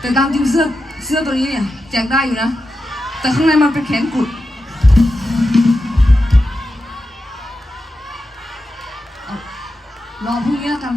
แต่ตามจริงเสื้อเสื้อตัวนี้เนี่ยแจกได้อยู่นะ แต่ข้างในมันเป็นแขนกุดเอารอพรุ่งนี้แล้วกัน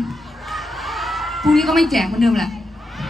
พรุ่งนี้ก็ไม่แจกเหมือนเดิมแหละ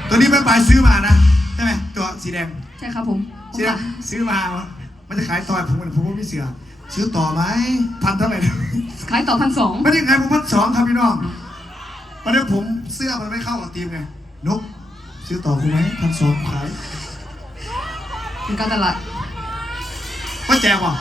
ตัวนี้แม่ปลายซื้อมานะใช่ไหมตัวสีแดงใช่ครับผมสีแดงซื้อมา มันจะขายต่อผมผมว่าไม่เสือซื้อต่อไหมพันเท่าไหร่นะขายต่อพันสองไม่ได้ขายผมพันสองครับพี่น้องวันนี้ผมเสื้อมันไม่เข้ากับทีมไงนก ซื้อต่อคุณไหมพันสองขายเป็นการตลาดว่าแจกว่ะ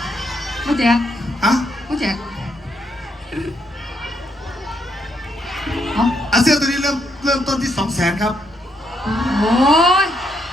ไม่แจกฮะไม่แจกเอาอะเสื้อตัวนี้เริ่มเริ่มต้นที่สองแสนครับโอ้ย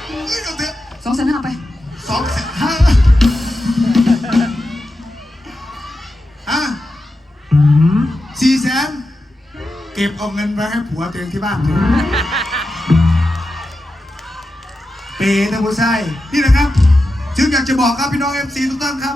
เอ้ยเอาเถอะสองแสนห้าไปสองแสนห้าฮะสี่แสนเก็บเอาเงินไว้ให้ผัวตัวเองที่บ้านเถอะ เปย์นะผู้ชายนี่นะครับจึงอยากจะบอกครับพี่น้อง FC ทุกท่านครับ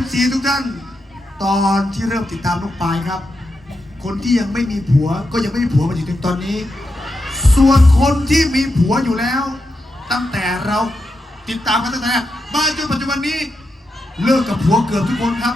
FC ทุกท่าน ตอนที่เริ่มติดตามน้องปายครับ คนที่ยังไม่มีผัวก็ยังไม่มีผัวมาถึงตอนนี้ ส่วนคนที่มีผัวอยู่แล้ว ตั้งแต่เราติดตามกันตั้งแต่มาจนปัจจุบันนี้ เลิกกับผัวเกือบทุกคนครับ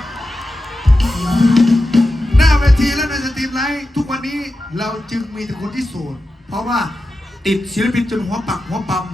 หน้าเวทีและในสตรีมไลท์ทุกวันนี้เราจึงมีแต่คนที่โสดเพราะว่า ติดศิลปินจนหัวปักหัวปั๊ม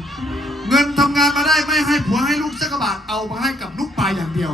เงินทำงานมาได้ไม่ให้ผัวให้ลูกสักกระบาทเอามาให้กับลูกปลายอย่างเดียว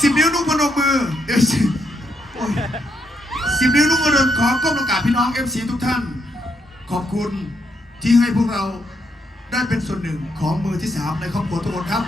สิบนิ้วนุ่งพนมมือเดี๋ยวสิสิบนิ้วนุ่งพนมขอก้มลงกาบพี่น้องเอฟซีทุกท่าน ขอบคุณที่ให้พวกเราได้เป็นส่วนหนึ่งของมือที่สามในครอบครัวทุกคนครับ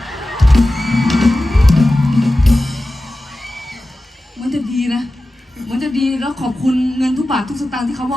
มันจะดีนะมันจะดีแล้วขอบคุณเงินทุกบาททุกสตางค์ที่เขามอบ